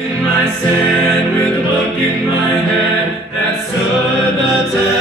In my sand with a book in my hand that stood the test.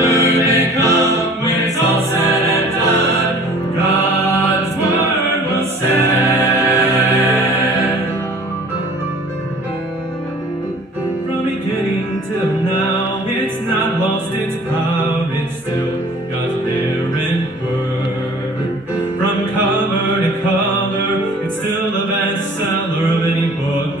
still the bestseller of any book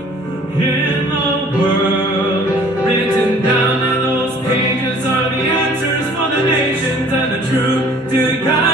in the world. Written down in those pages are the answers for the nations and the truth to God.